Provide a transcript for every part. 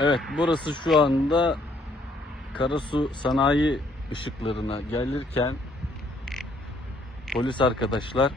Evet burası şu anda Karasu sanayi ışıklarına gelirken polis arkadaşlar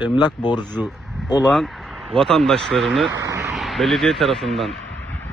emlak borcu olan vatandaşlarını belediye tarafından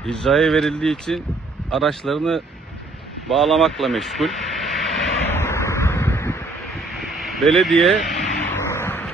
icraya verildiği için araçlarını bağlamakla meşgul. Belediye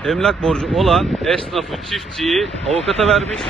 emlak borcu olan esnafı, çiftçiyi avukata vermiş.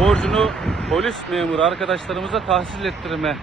Borcunu polis memuru arkadaşlarımıza tahsil ettirme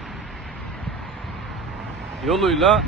yoluyla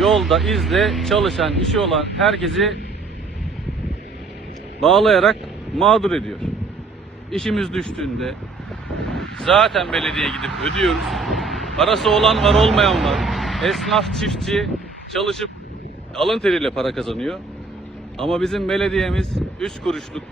yolda, izle çalışan, işi olan herkesi bağlayarak mağdur ediyor. İşimiz düştüğünde zaten belediyeye gidip ödüyoruz. Parası olan var olmayan var. Esnaf, çiftçi çalışıp alın teriyle para kazanıyor. Ama bizim belediyemiz 3 kuruşluk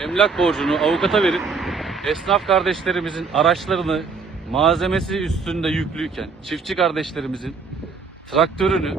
emlak borcunu avukata verip esnaf kardeşlerimizin araçlarını malzemesi üstünde yüklüyken çiftçi kardeşlerimizin traktörünü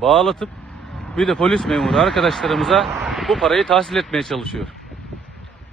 bağlatıp bir de polis memuru arkadaşlarımıza bu parayı tahsil etmeye çalışıyor.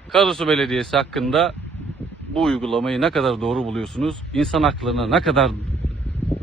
Karasu Belediyesi hakkında bu uygulamayı ne kadar doğru buluyorsunuz? İnsan haklarına ne kadar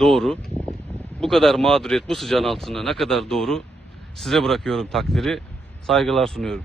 doğru? Bu kadar mağduriyet bu sıcağın altında ne kadar doğru? Size bırakıyorum takdiri. Saygılar sunuyorum.